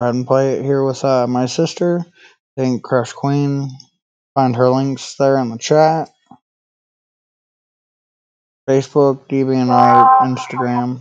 ahead and play it here with uh, my sister. Think Crush Queen. Find her links there in the chat. Facebook, DeviantArt, Instagram.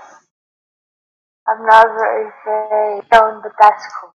I'm not very very known, but that's cool.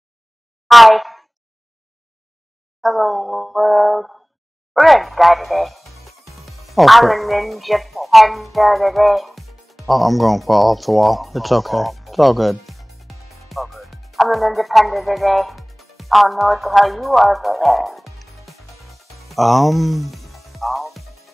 Hi. Hello world. We're gonna die today. Oh, I'm a ninja panda today. Oh, I'm going to fall off the wall. It's okay. It's all good. I'm an independent today. I don't know what the hell you are, but uh, Um,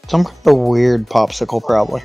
some kind of weird popsicle, probably.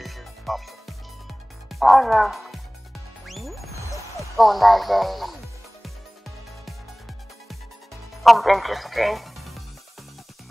I don't know. Going die today. Something interesting.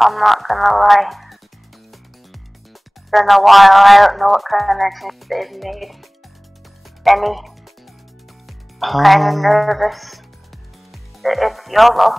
I'm not gonna lie. Been a while. I don't know what kind of change they've made. Any. Kind of Um, nervous. It's YOLO.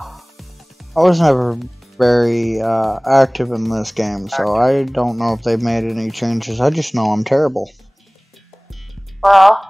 I was never very uh, active in this game, so I don't know if they've made any changes. I just know I'm terrible. Well,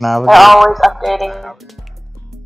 Navigate. they're always updating.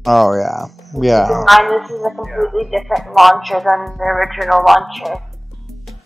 Oh yeah, yeah, Mine, this is a completely different launcher than the original launcher.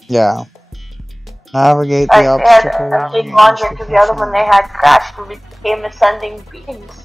yeah. Navigate the they had obstacle. a big launcher because the other one they had crashed and became ascending beams.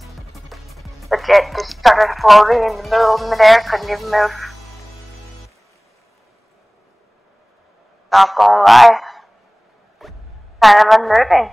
The jet just started floating in the middle of midair, couldn't even move. Not gonna lie. Kind of unnerving.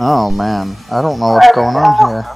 Oh man, I don't know what's going on here.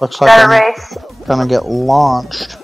Looks like Better I'm race. gonna get launched.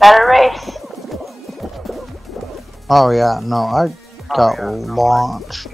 Better race. Oh yeah, no, I oh, got launched.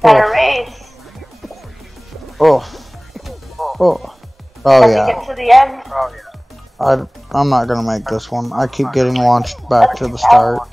Better oh. race. Oh, oh, oh Let yeah. get to the end. Oh, I, I'm not gonna make this one. I keep getting launched back to the start.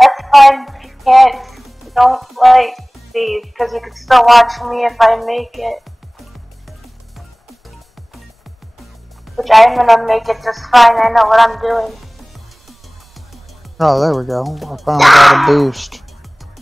That's fine. You can't, don't like these because you can still watch me if I make it. Which I'm gonna make it just fine. I know what I'm doing. Oh, there we go. I finally got a boost.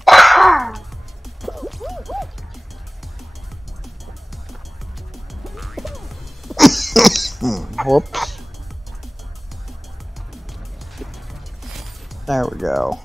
Whoops. There we go.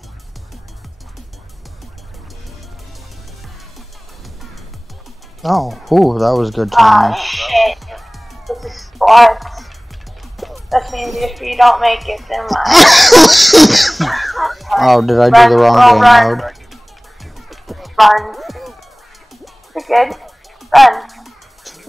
Oh, ooh, that was good timing. Ah, shit. This is squads. That means if you don't make it, then my Oh, did I do the wrong Run, game run. mode? run. You're good. Run.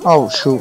Oh, shoot.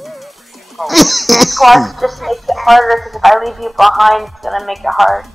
Squads just makes it harder because if I leave you behind, it's gonna make it hard.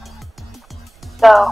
So,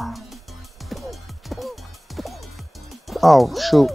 Oh, shoot.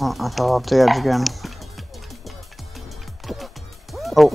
Oh, I fell off the edge again. Oh,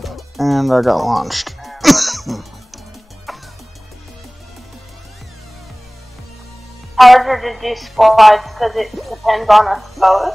and I got launched. harder to do squads because it depends on us both.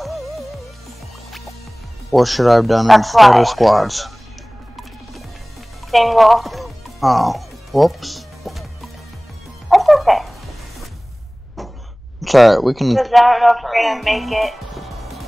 What should I have done That's instead why. of squads? Single. Oh, whoops. That's okay. It's alright, we can Because I don't know if we're gonna make it.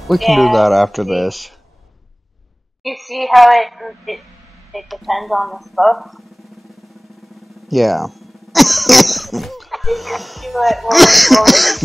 we can do that after this. You see how it it, it depends on us both. Yeah. You can do it when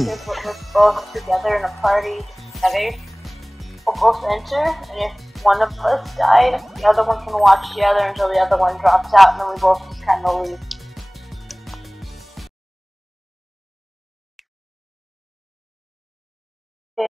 we're both, both together in a party together. We'll both enter, and if one of us died, the other one can watch the other until the other one drops out, and then we both just kind of leave.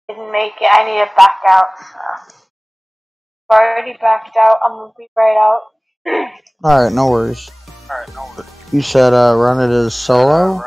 Didn't make it. I need to back out. So. I've already backed out. I'm gonna be right out. Alright, no worries. All right, no worries. You said uh run it as solo?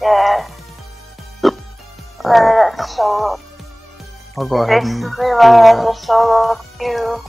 Yeah. Alright, Uh, that's solo. I'll go ahead and do Basically run that. as a solo queue,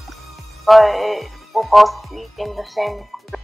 but it will both be in the same group.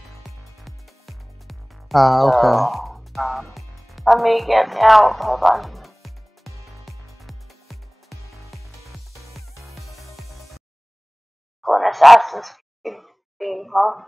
Ah, okay. So, um, let me get out. Hold on. Go an Assassin's Creed theme, huh?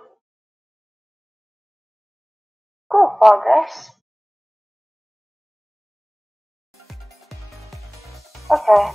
Cool, Guys. Okay.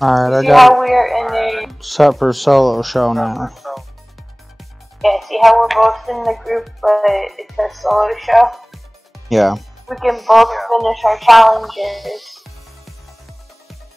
Alright, I See how we're in a set for solo show now. yeah. See how we're both in the group, but it's a solo show. Yeah. We can both finish our challenges,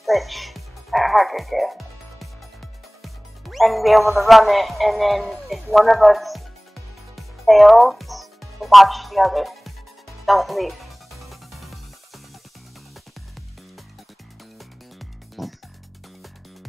which are hard to do, and be able to run it. And then if one of us fails, watch the other. Don't leave.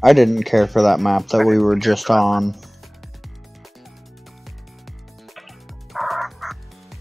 I didn't care for that map that we were just on.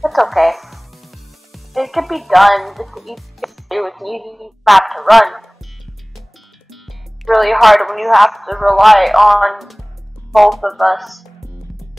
It's okay. It could be done. It's easy to do. It's an easy map to run. Really hard when you have to rely on both of us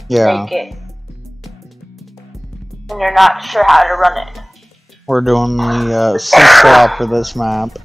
Yeah. make it. And you're not sure how to run it. We're doing the uh, seesaw for this map.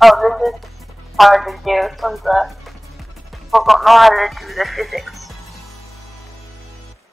Oh, this is hard to do since uh, people don't know how to do the physics.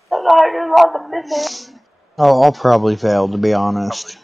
Don't know how to do all the physics. Oh, I'll probably fail to be honest.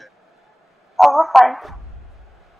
Oh, we're fine.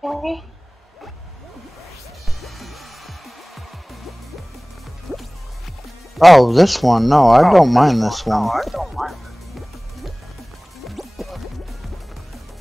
Maybe. Oh, this one. No, oh, I don't mind this one.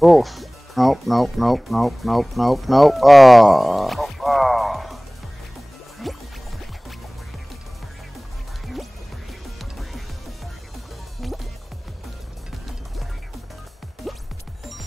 Oof. Nope, nope, nope, nope, nope, nope, nope. Oh.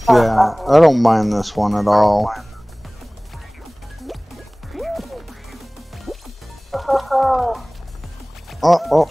Yeah, I don't mind this one at all.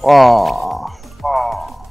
Oh, oh.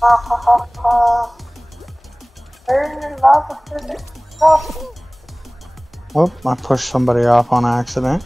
Ha ha ha ha. Oh, I pushed somebody off on accident.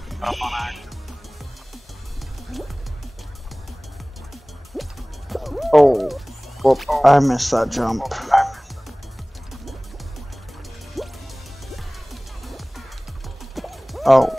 Oh, whoop, I missed that jump. Oh,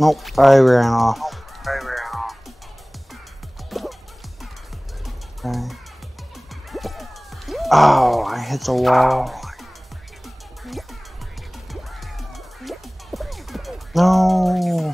nope, I ran off. Okay. Oh, I hit the wall. No.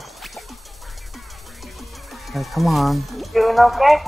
Hey, come on. doing okay?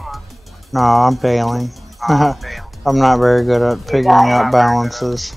No, I'm failing. I'm not very good at figuring out balances.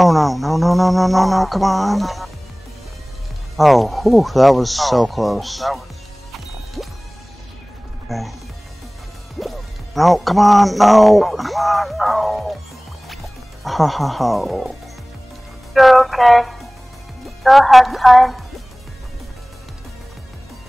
Oh no, no, no, no, no, no, no, come on. Oh, whew, that was so oh, close. Okay. No, come on, no! Ha ha ha. You're okay. Still have time.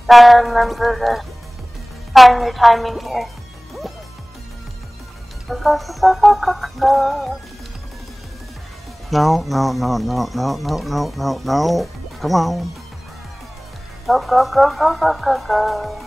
Gotta remember to time your timing here. Go, go, go, go, go, go, go. No, no, no, no, no, no, no, no, no. Come on. Go, go, go, go, go, go, go.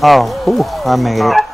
Oh, whew, I made it.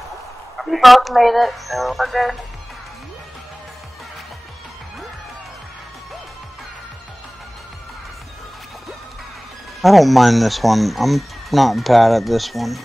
We both made it, so we're good. I don't mind this one. I'm not bad at this one.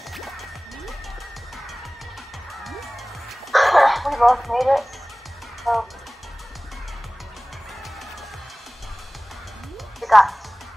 we both made it. Got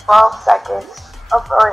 12 seconds. Oh boy.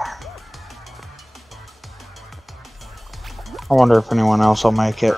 I wonder if anyone else will make it.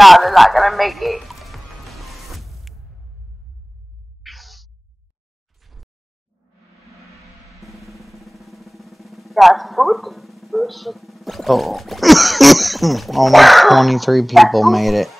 No, they're not gonna make it. That's boot. Oh. Only 23 people made it.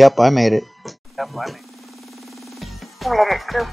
Yep, I made it. I made it too.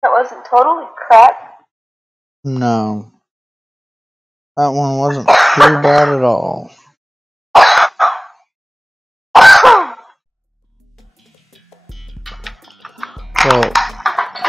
That wasn't totally crap. No. That one wasn't too bad at all.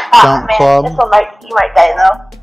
Ah, so, Jump man, club. This one might, you might die though.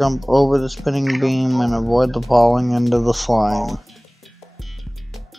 Jump over the spinning beam and avoid the falling into the slime.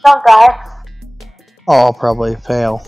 Don't die. Oh, I'll probably fail.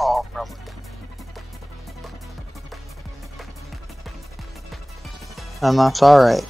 And that's alright.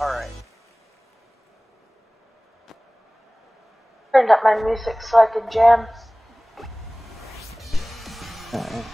Alright. Turned up my music so I could jam. Okay.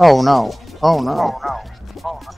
Oh no. Oh no. Oof. Oh, oh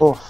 oh,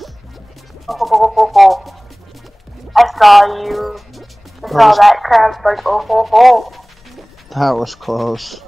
oh, oh, oh. I saw you. I saw Where's- that crab like oh oh oh. That was close.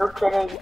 No kidding.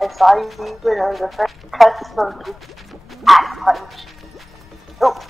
I saw you when I was a first custom axe punch. Oh.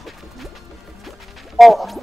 Oh,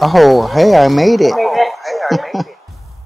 Oh, hey, I made it. made it.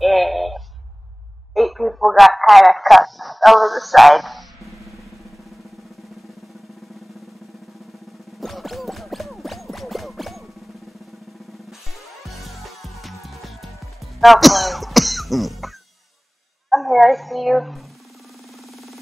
Yeah. Eight people got kind of cut over the side. Oh. Hmm. I'm here, I see you.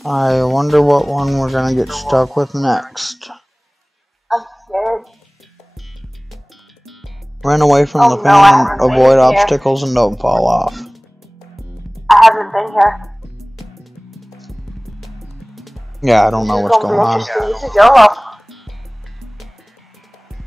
I wonder what one we're gonna get stuck with next. I'm scared. Run away from Oh, the no, I fan, haven't avoid here. obstacles, and don't fall off. I haven't been here. Yeah, I don't know what's going on. interesting. This is YOLO.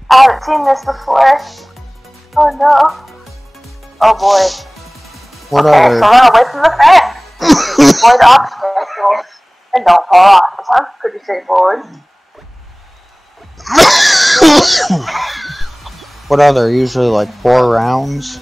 I haven't seen this before. Oh no. Oh boy. What okay, so run away from the fan. Avoid obstacles. And don't fall off. That sounds pretty straightforward. What other? Usually like four rounds.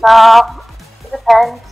No. It depends.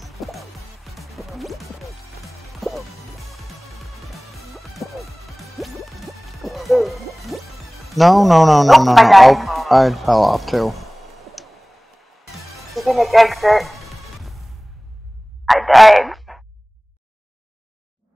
Ooh. No, no, no, no, Nope, no, no. I. Oh, I fell off too. You can exit. I died.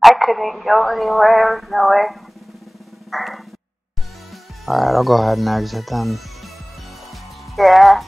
I couldn't go anywhere. There was no way. Alright, I'll go ahead and exit then. Yeah.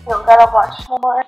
You don't gotta watch no more.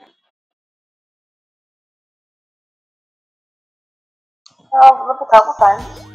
I'll look a couple times.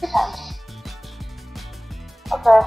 Times. Okay.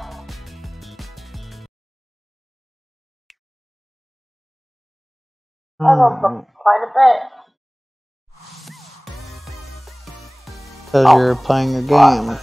I'll Hmm. look quite a bit. Because Oh. you're playing a game.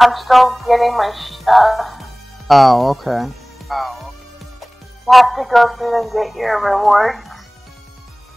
I'm still getting my stuff. Oh, okay. You have to go through and get your rewards.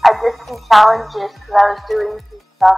I did some challenges because I was doing some stuff.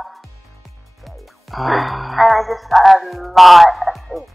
Ah, And I just got a lot of things.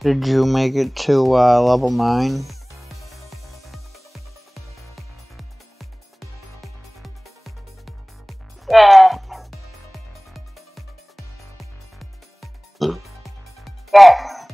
did you make it to uh, level 9? Yeah. Yes.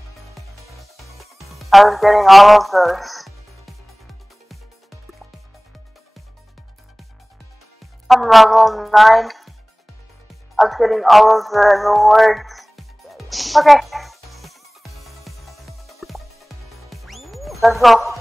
I was getting all of those. I'm level 9. I was getting all of the rewards. Okay. Let's go.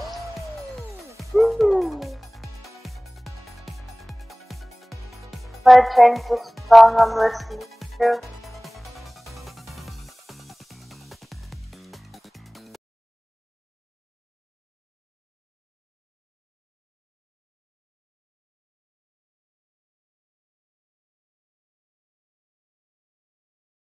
But the song I'm listening to.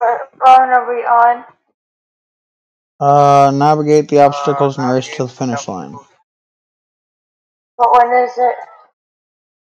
What phone are we on? Uh, navigate the obstacles and race to the finish line. What one is it?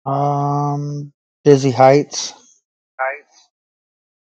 Um, Dizzy Heights.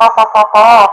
Oh, ho, ho, ho.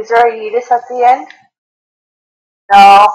Is there a Yeetus at the end? No.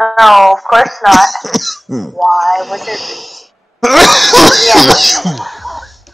No, of course not. Hmm. Why would there be? Yeah.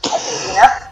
That's easy enough.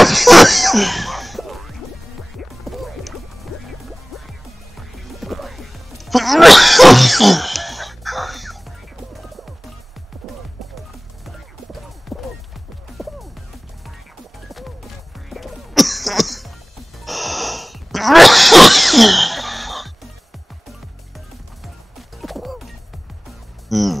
Hmm.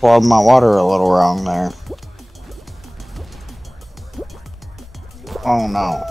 Boiled my water a little wrong there. Oh no.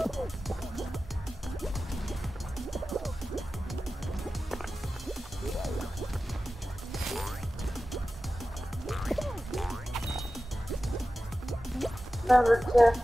Number two.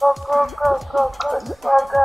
Go, go, go, go, go, go, go.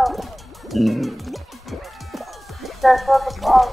That's what the ball.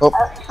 Oh.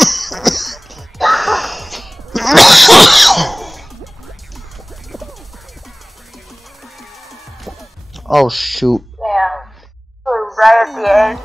Oh shoot. Yeah. We're right at the end.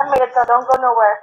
I made it so don't go nowhere.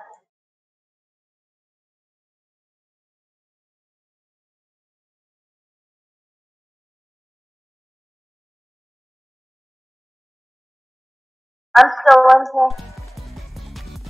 I'm still in here.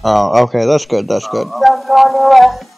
Oh, okay, that's good, that's good. Don't go anywhere.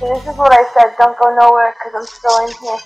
This is what I said. Don't go nowhere because I'm still in here.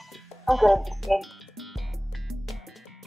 I'm good. Okay.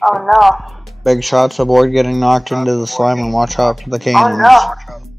Oh no. Big shots aboard getting knocked into the slime and watch out for the cannons. Oh cannons. no.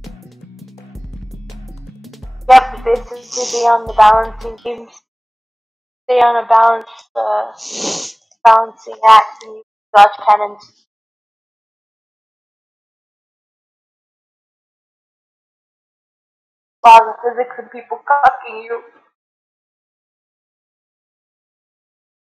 Yep, basically be on the balancing beams. Stay on a balanced, uh, balancing act and you dodge cannons. Wow, the physics and people cucking you.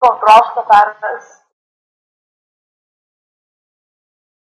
Don't throw stuff at us.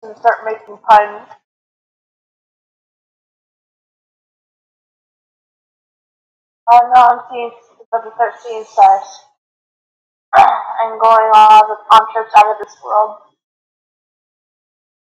And start making puns. Oh no, I'm seeing the 13 stars. I'm going on, the, on trips out of this world.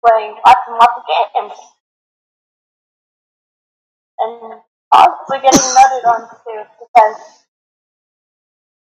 Playing lots and lots of games. And possibly getting nutted on too, because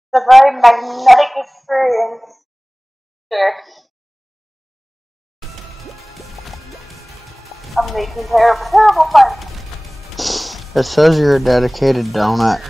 it's a very magnetic experience. Sure. I'm making terrible, terrible fun. It says you're a dedicated donut.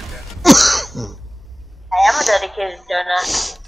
I am a dedicated donut.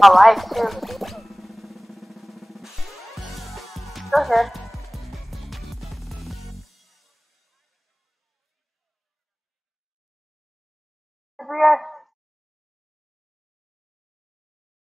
My life too. Go ahead.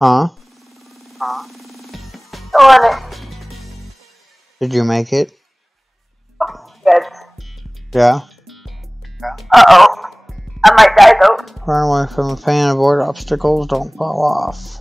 Huh? still in it. Did you make it? Good. Yeah? Uh oh. I might die though. Run away from the fan, avoid obstacles, don't fall off.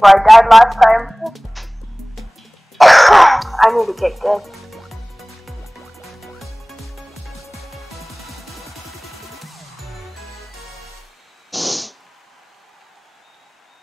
Well, I died last time. I need to get good.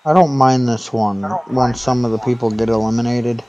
I don't mind this one once some of the people get eliminated.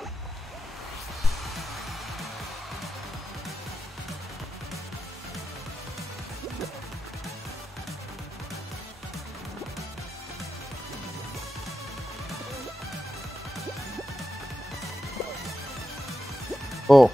Oh.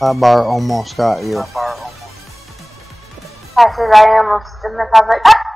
That bar almost got you. I said I almost didn't. I was like, ah!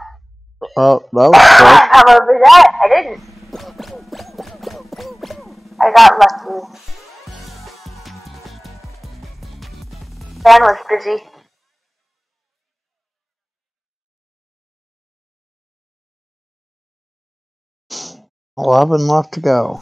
Oh, that was quick. However, that I didn't. I got lucky. Dan was busy. Eleven left to go.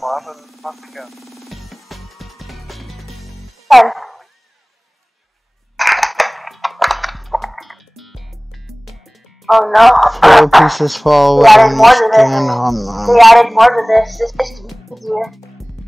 Ten. Oh no. Four pieces fall We added within more to this. stand on They added more to this. This is easier.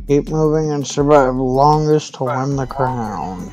Keep moving and survive longest to win the crown.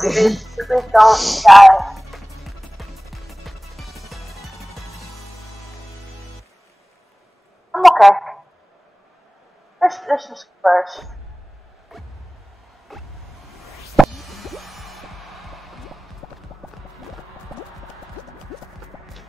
Please don't die. I'm okay. This this is first.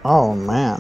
Oh man.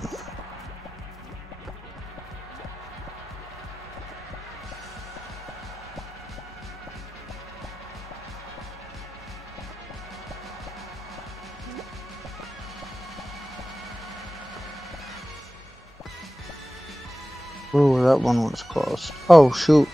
Ooh, that one was close. Oh shoot.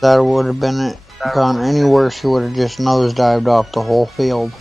That would have been it. Gone any worse, he would have just nosedived off the whole field.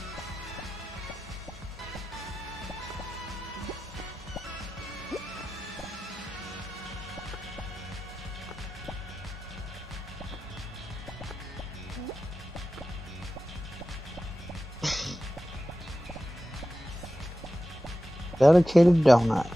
Dedicated donut.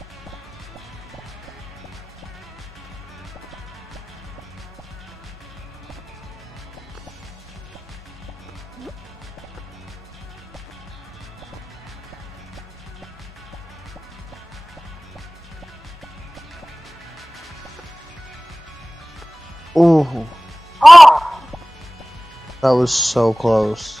Was so close.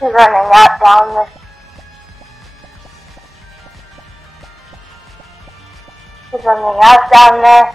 he's running out down this. He's running out down there.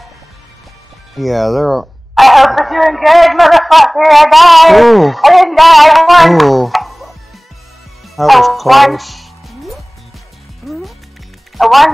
Yeah, they're. All... I hope you're doing good, motherfucker. I died. Ooh, I didn't die. I won. ooh. That was one. close. I won.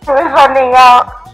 He was running out.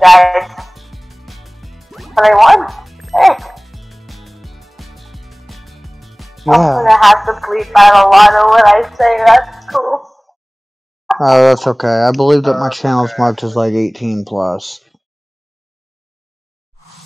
But I won. Hey, I'm gonna have to bleep out a lot of what I say. That's cool. Oh, that's okay. I believe that my channel's marked as like 18 plus.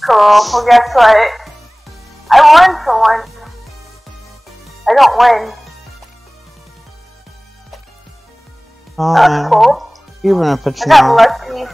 Cool. Well, guess what? I won for once. I don't win. Oh, that's Alright. cool. Even if it's I got not. lucky.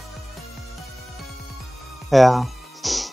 Yeah.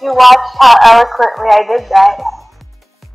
You watched how eloquently I did that.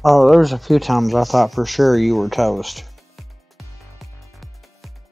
Oh, there was a few times I thought for sure you were toast.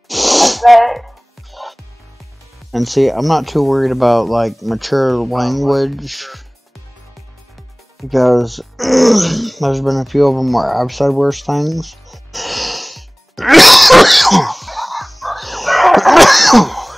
But And see, I'm not too worried about like mature language because there's been a few of them where I've said worse things.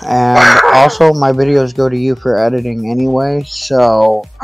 And also, my videos go to you for editing anyway, so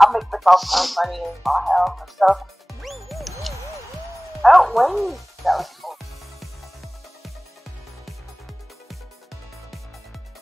I'll make myself sound funny and hell and stuff. I don't win. That was cool.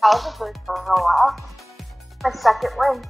I was a first for a while. My second win.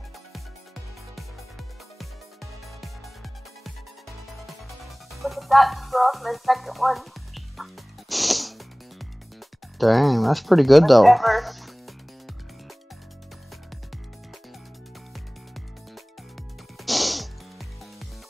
Look at that, bro. My second one. Dang, that's pretty good though.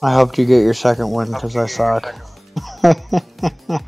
I hope you get your second win because I suck.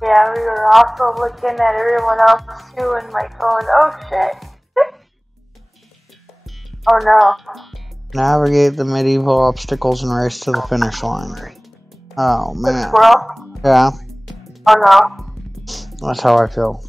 Yeah, we were also looking at everyone else too and like going, oh shit. oh no. Navigate the medieval obstacles and race to the finish line. Oh man. Yeah, Oh no. that's how I feel.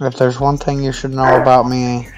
If there's one thing you should know about me,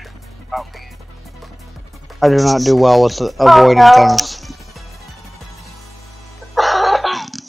I do not do well with avoiding no. things.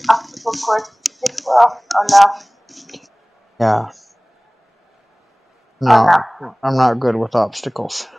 Obstacle course. The squirrel. Oh no. Yeah. Oh No, I'm not good with obstacles.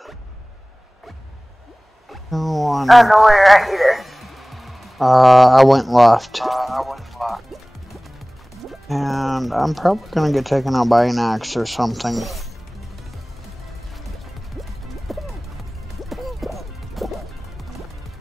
No, I'm I don't know where you're at either. Uh, I went left. And I'm probably gonna get taken out by an axe or something.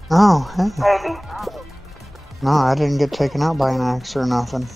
Oh, hey. Maybe. No, I didn't get taken out by an axe or nothing.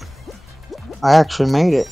I actually made it.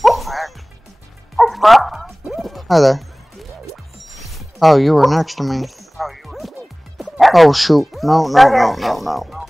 Hi, there. Oh, you were next to me. Yep. Oh, shoot. No, no, no, no, no.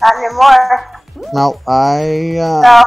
Not anymore. No, I, uh, No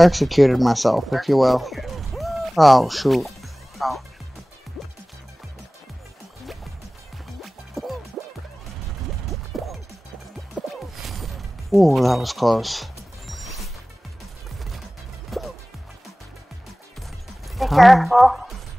executed myself, if you will. Oh, shoot. Oh. Ooh, that was close. Be huh? careful.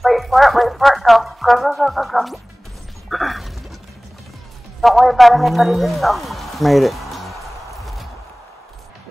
Wait for it, wait for it, go. Go, go, go, go, go. Don't worry about anybody, just go. Made it.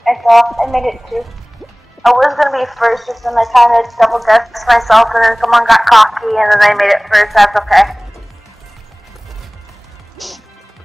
I saw, I made it too. I was gonna be first, just then I kinda double guessed myself and then someone got cocky and then I made it first, that's okay.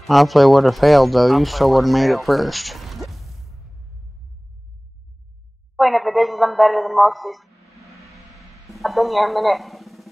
I play would have failed though. You still would have made it first. Point of it is, is I'm better than most. I've been here a minute.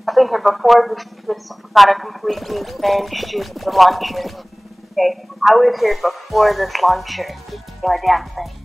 I've been here before this, this got a complete new change to the launcher. Okay, I was here before this launcher. Didn't do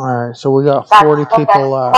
a damn thing. Alright, so we got That's 40 the people left.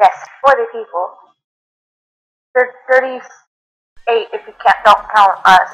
Yes, 40 people. 38 if you can't, don't count us.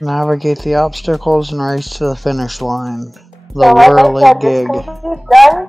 Navigate the obstacles and race to the finish line. The so like whirly said, gig. this can be done.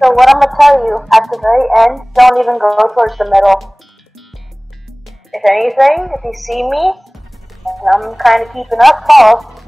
So what I'm gonna tell you at the very end, don't even go towards the middle. If anything, if you see me, and I'm kind of keeping up, follow.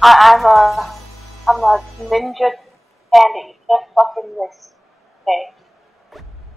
I, I'm a, I'm a ninja. You can't fucking miss. Okay.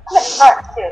I'm front too.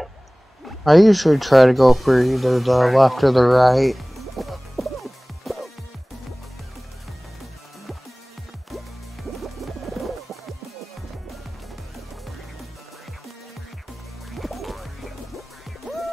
I usually try to go for either the left or the right.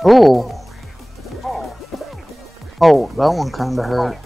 Oh. Oh, that one kinda hurt.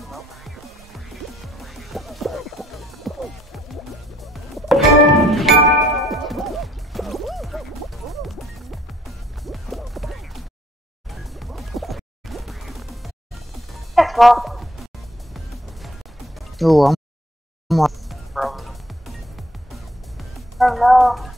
Oh, I'm oh no.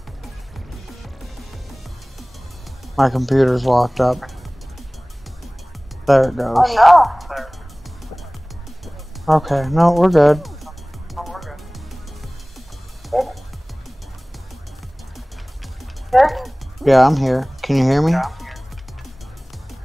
my computer's locked up. There it goes. Oh no. Okay, no, we're good. Good. Good. Yeah, I'm here. Can you hear me?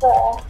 Good.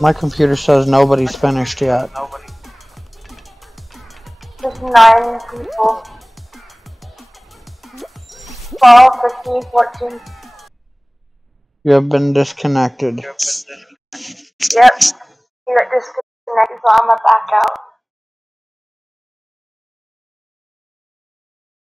My computer says nobody's finished yet. There's nine people. 12, 15, 14. You have been disconnected. Yep. You got disconnected, so I'm gonna back out.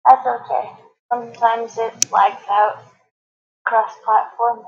That's okay. Sometimes it lags out cross platform.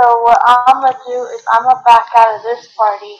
So what I'm gonna do is I'm gonna back out of this party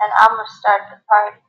and I'm gonna start the party.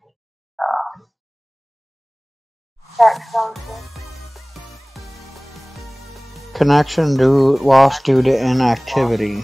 So sounds good. Connection lost due to inactivity.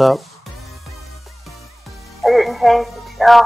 What's up? I didn't change the show.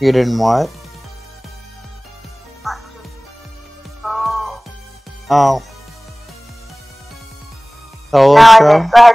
You didn't what? Oh. Oh. Solo Now I show? did. Go ahead.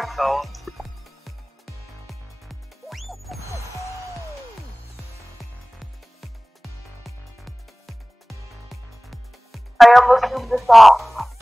I almost moved this off.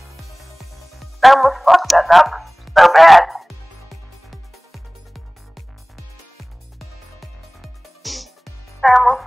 I almost fucked that up so bad.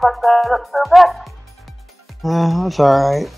Fucked that up so bad. Yeah, that's alright.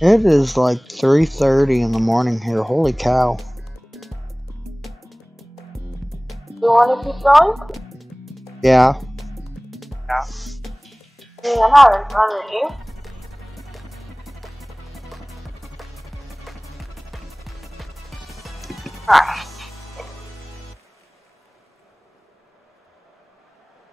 It is like 3.30 in the morning here. Holy cow. You want to keep going? Yeah. I mean, I'm not in front of you. Alright.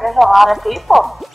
There's a lot of people.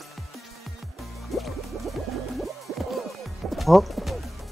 Oh.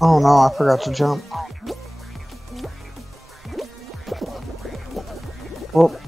Oh no, I forgot to jump. Oh,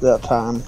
that time.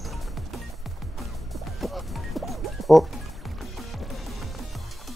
Oh.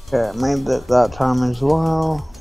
Okay, I made it that time as well.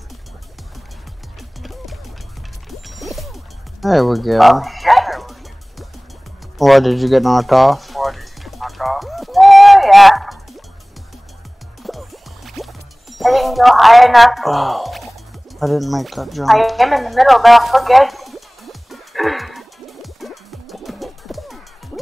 There we go. Oh, shit. What, did you get knocked off? Oh, yeah. I didn't go high enough. Oh, I didn't make that jump. I am in the middle, though. We're good.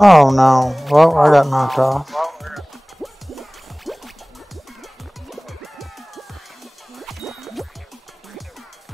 Oh no. Well, I got knocked off.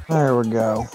There we go.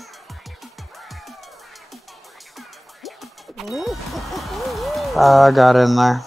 Uh, I got in there.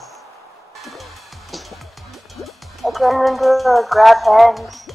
I couldn't into the grab hands.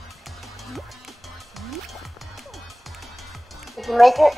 Did you make it?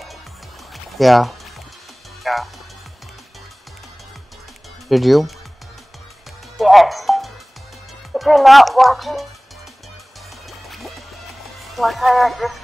Yeah. Yeah. Did you? Yes. If you're not watching, one time I just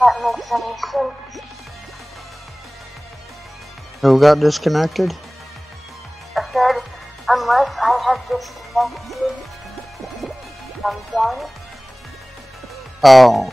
that makes any sense. Who got disconnected? I said, unless I have disconnected, I'm done. Oh.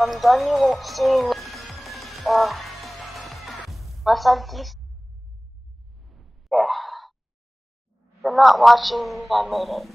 I'm done, you won't see me. Uh, unless I'm decent. Yeah. If you're not watching me, I made it.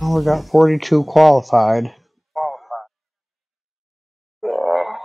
Oh, we got 42 qualified. Qualified. Yeah.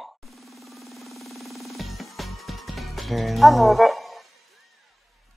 I made it.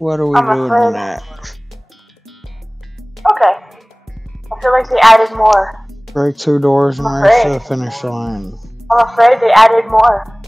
What are we I'm doing next? Okay. I feel like they added more. Break two doors and I'm to afraid. the finish line. I'm afraid they added more.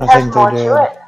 I has think more they did. to it.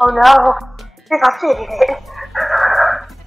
Oh no. I think I cheated it.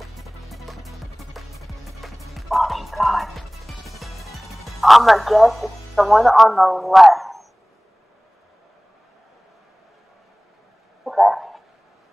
Oh my god. I'm gonna guess it's the one on the left. Okay.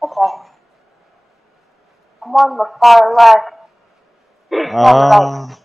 Okay. I'm on the far left. On. Uh,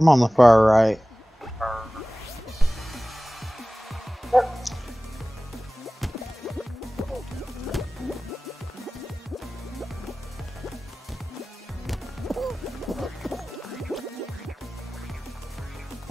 I'm on the far right. Yep.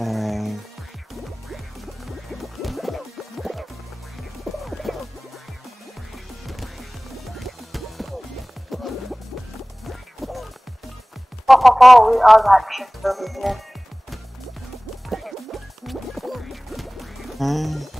Okay. Oh, oh, oh, we are got tricked over here. Okay.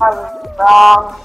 I was wrong.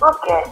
Look it.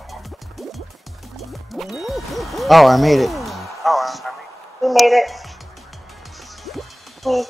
Oh, I made it. Oh, I mean, We made it. We,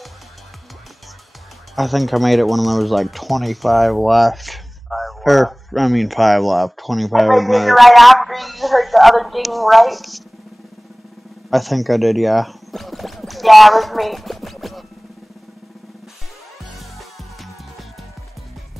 I think I made it when there was like 25 left. I Or, I mean, 5 left. 25 I made it right after you heard the other ding right. I think I did, yeah. Yeah, it was me.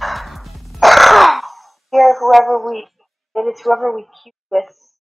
Here, whoever we, it is whoever we keep with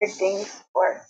your dings for.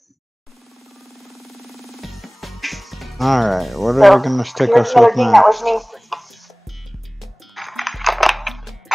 Alright, what So, are we gonna stick us with ding that was me.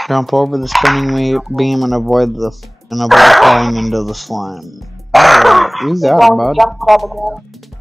Jump over the spinning beam and avoid the and avoid falling into the slime. Alright, you got it, bud. jump club again.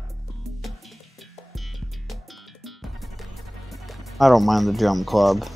I don't mind the jump club.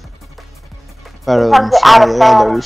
Better than Sometimes some of the others.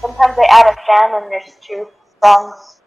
Sometimes they add a fan and there's two rungs.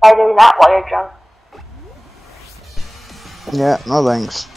Why do not while you're drunk? Yeah, no thanks.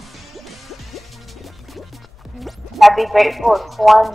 I'd be grateful if one.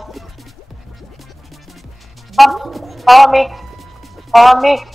Come, follow me. Follow me.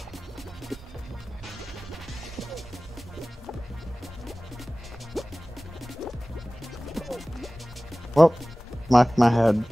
Well, smack my head.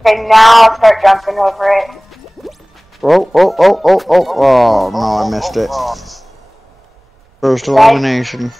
Okay, now I'll start jumping over it. Oh, oh, oh, oh, oh, oh, no, I missed it. First elimination.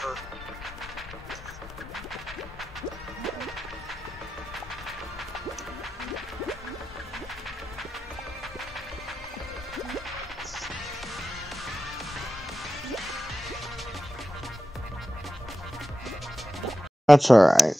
That's alright.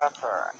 That's alright.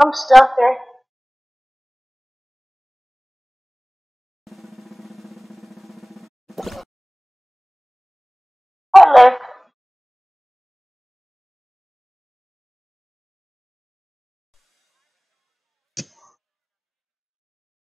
I'm stuck there. Hello.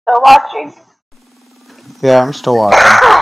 Still watching? Yeah, I'm still watching.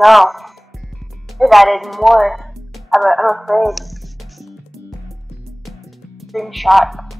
No. They've added more. I'm, I'm afraid. Being shot.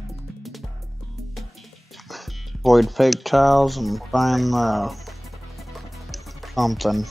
Avoid fake tiles and find the something.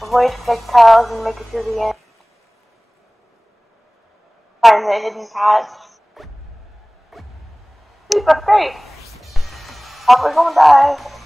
Avoid fake tiles and make it to the end. Find the hidden paths. Leap of faith! Probably gonna die.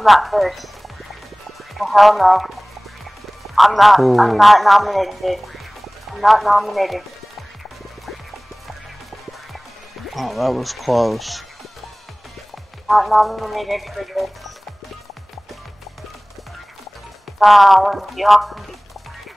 I'm not first. Oh, hell no. I'm not, Ooh. I'm not nominated. I'm not nominated. Oh, that was close. Not nominated for this. Nah, when y'all can be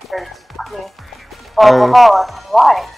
first. I mean, oh, oh, why?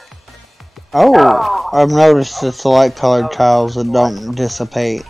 Oh, I've noticed it's the light colored tiles that don't dissipate.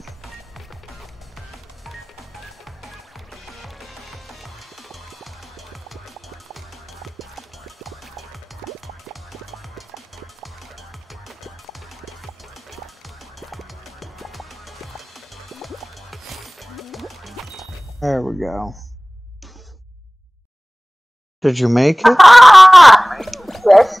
Did you make it? Ah! Yes.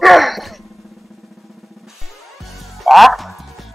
yeah,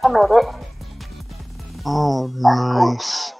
I made it. Oh, nice.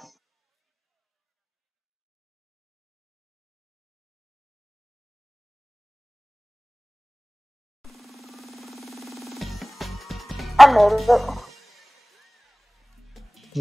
I made it.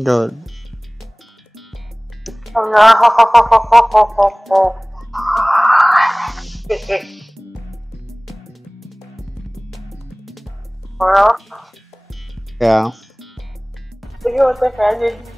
Good. Oh no. Well, Yeah. forget what they handed me.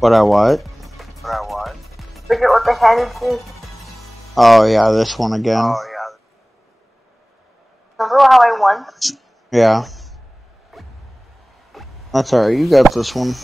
But I what? But I was. Forget what they handed me. Oh, yeah, this one again. Oh, yeah. Remember how I won? Yeah. That's alright, you got this one.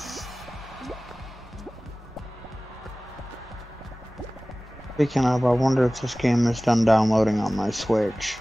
Speaking of, I wonder if this game is done downloading on my Switch.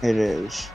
It is.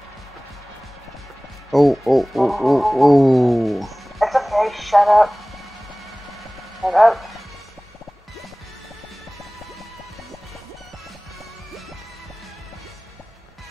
Oh, oh, oh, oh, oh. That's okay, shut up. Shut up.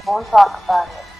Won't talk about it.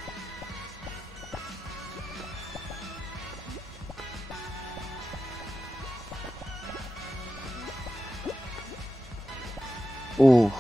Ooh.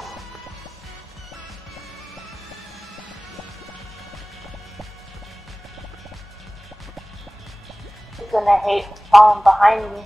He's gonna hate falling behind me.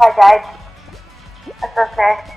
I died. That's okay.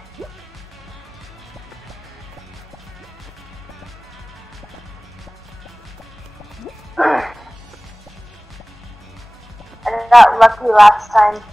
Got lucky last time.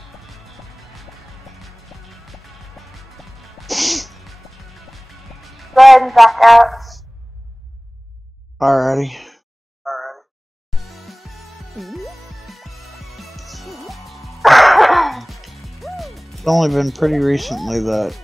Go ahead and back out. Alrighty. It's only been pretty recently that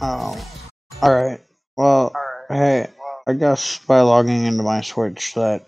Oh. Alright. Well, hey, I guess by logging into my Switch that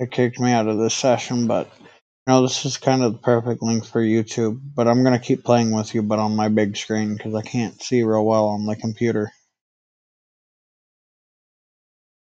it kicked me out of this session, but you know, this is kind of the perfect link for YouTube. But I'm gonna keep playing with you, but on my big screen because I can't see real well on the computer.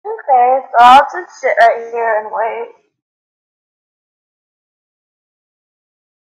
Okay, so I'll just sit right here and wait.